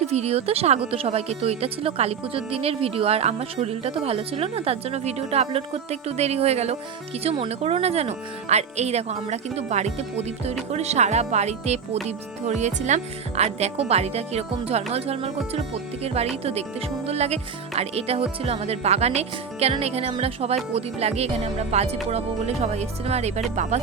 একটি ভিডিওতে স্বাগত সবাইকে। তো এটা ছিল কালী পুজোর দিনের ভিডিও আর আমার শরীরটা তো ভালো ছিল না, তার জন্য ভিডিওটা আপলোড করতে একটু দেরি হয়ে গেল। কিছু মনে করো না যেন। আর এই দেখো, আমরা কিন্তু বাড়িতে প্রদীপ তৈরি করে সারা বাড়িতে প্রদীপ ধরিয়েছিলাম। আর দেখো বাড়িটা কীরকম ঝলমল ঝলমল করছিল, প্রত্যেকের বাড়িই তো দেখতে সুন্দর লাগে। আর এটা হচ্ছিল আমাদের বাগানে। কেননা এখানে আমরা সবাই প্রদীপ লাগিয়ে এখানে আমরা বাজি পোড়াবো বলে সবাই এসেছিলাম, আর এবারে বাবা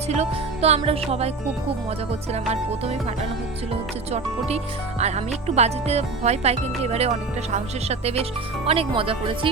ছিল। তো আমরা সবাই খুব খুব মজা করছিলাম। আর প্রথমে ফাটানো হচ্ছিল হচ্ছে চটপটি। আর আমি একটু বাজিতে ভয় পাই, কিন্তু এবারে অনেকটা সাহসের সাথে বেশ অনেক মজা করেছি।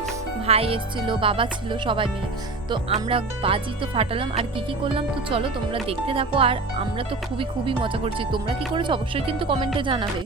ভাই এসেছিল, বাবা ছিল, সবাই মিলে। তো আমরা বাজি তো ফাটালাম, আর কি কি করলাম? তো চলো তোমরা দেখতে থাকো, আর আমরা তো খুবই খুবই মজা করছি। তোমরা কি করেছ? অবশ্যই কিন্তু কমেন্টে জানাবে।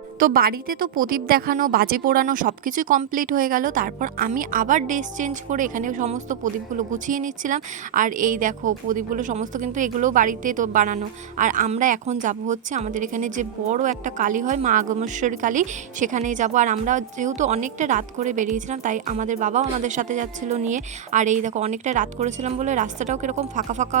তো বাড়িতে তো প্রদীপ দেখানো, বাজে পোড়ানো সব কিছুই কমপ্লিট হয়ে গেল। তারপর আমি আবার ড্রেস চেঞ্জ করে এখানে সমস্ত প্রদীপগুলো গুছিয়ে নিচ্ছিলাম। আর এই দেখো, প্রদীপগুলো সমস্ত কিন্তু এগুলো বাড়িতে তো বানানো। আর আমরা এখন যাব হচ্ছে আমাদের এখানে যে বড় একটা কালী হয়, মা আগমেশ্বরী কালী, সেখানেই যাব। আর আমরা যেহেতু অনেকটা রাত করে বেরিয়েছিলাম, তাই আমাদের বাবাও আমাদের সাথে যাচ্ছিল নিয়ে। আর এই দেখো, অনেকটা রাত করেছিলাম বলে রাস্তাটাও কীরকম ফাঁকা ফাঁকা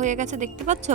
হয়ে গেছে দেখতে পাচ্ছ?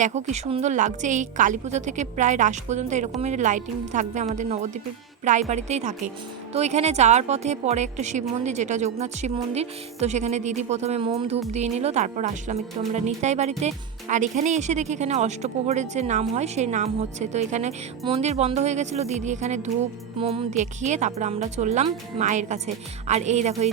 দেখো কি সুন্দর লাগছে। এই কালী পুজো থেকে প্রায় রাস পর্যন্ত এরকমের লাইটিং থাকবে আমাদের নবদ্বীপে প্রায় বাড়িতেই থাকে। তো এখানে যাওয়ার পথে পরে একটা শিব মন্দির, যেটা যোগনাথ শিব মন্দির। তো সেখানে দিদি প্রথমে মোম ধূপ দিয়ে নিল, তারপর আসলাম একটু আমরা নিতাই বাড়িতে। আর এখানে এসে দেখি এখানে অষ্টপ্রহরের যে নাম হয়, সেই নাম হচ্ছে। তো এখানে মন্দির বন্ধ হয়ে গেছিল, দিদি এখানে ধূপ, মোম দেখিয়ে তারপর আমরা চললাম মায়ের কাছে। আর এই দেখো, এই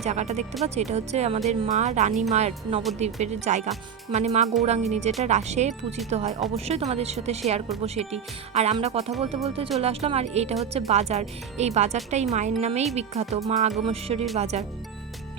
জায়গাটা দেখতে পাচ্ছ? এটা হচ্ছে আমাদের মা রানী মার নবদ্বীপের জায়গা। মানে মা গৌরাঙ্গিনী, যেটা রাসে পূজিত হয়। অবশ্যই তোমাদের সাথে শেয়ার করব সেটি। আর আমরা কথা বলতে বলতে চলে আসলাম। আর এইটা হচ্ছে বাজার। এই বাজারটাই মায়ের নামেই বিখ্যাত মা আগমেশ্বরীর বাজার।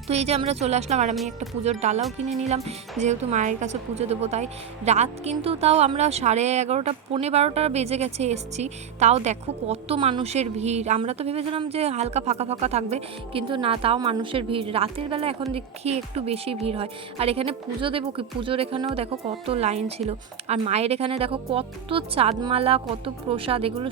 তো এই যে আমরা চলে আসলাম আর আমি একটা পুজোর ডালাও কিনে নিলাম, যেহেতু মায়ের কাছে পুজো দেবো তাই। রাত কিন্তু তাও আমরা সাড়ে এগারোটা, পৌনে বারোটা বেজে গেছে এসছি। তাও দেখো কত মানুষের ভিড়। আমরা তো ভেবেছিলাম যে হালকা ফাঁকা ফাঁকা থাকবে, কিন্তু না, তাও মানুষের ভিড়। রাতের বেলা এখন দেখি একটু বেশি ভিড় হয়। আর এখানে পুজো দেবো কি? পুজোর এখানেও দেখো কত লাইন ছিল। আর মায়ের এখানে দেখো কত চাঁদমালা, কত প্রসাদ, এগুলো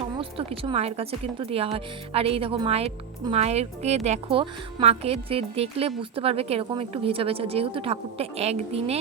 সমস্ত কিছু মায়ের কাছে কিন্তু দেওয়া হয়। আর এই দেখো মায়ের, মায়েরকে দেখো, মাকে যে দেখলে বুঝতে পারবে কীরকম একটু ভেজা ভেজা। যেহেতু ঠাকুরটা একদিনে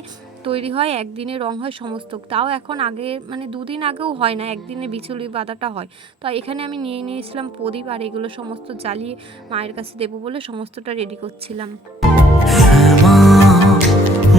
তৈরি হয়, একদিনে রং হয় সমস্ত। তাও এখন আগে মানে দুদিন আগেও হয় না, একদিনে বিচুলি বাঁধাটা হয়। তো এখানে আমি নিয়ে নিয়েছিলাম প্রদীপ আর এগুলো সমস্ত জ্বালিয়ে মায়ের কাছে দেবো বলে সমস্তটা রেডি করছিলাম।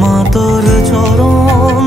মাতর চরণ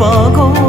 তোরে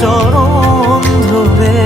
চরণ ধরে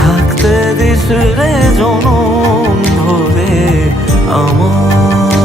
থাকতে দিস রে জনম ধরে আমায়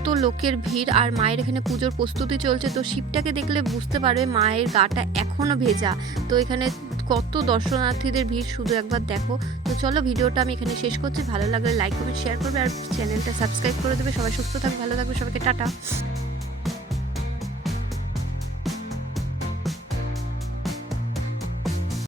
কত লোকের ভিড় আর মায়ের এখানে পুজোর প্রস্তুতি চলছে, তো শিবটাকে দেখলে বুঝতে পারবে মায়ের গাটা এখনও ভেজা। তো এখানে কত দর্শনার্থীদের ভিড়, শুধু একবার দেখো। তো চলো ভিডিওটা আমি এখানে শেষ করছি। ভালো লাগলে লাইক কমেন্ট শেয়ার করবে আর চ্যানেলটা সাবস্ক্রাইব করে দেবে। সবাই সুস্থ থাকবে, ভালো থাকবে, সবাইকে টাটা।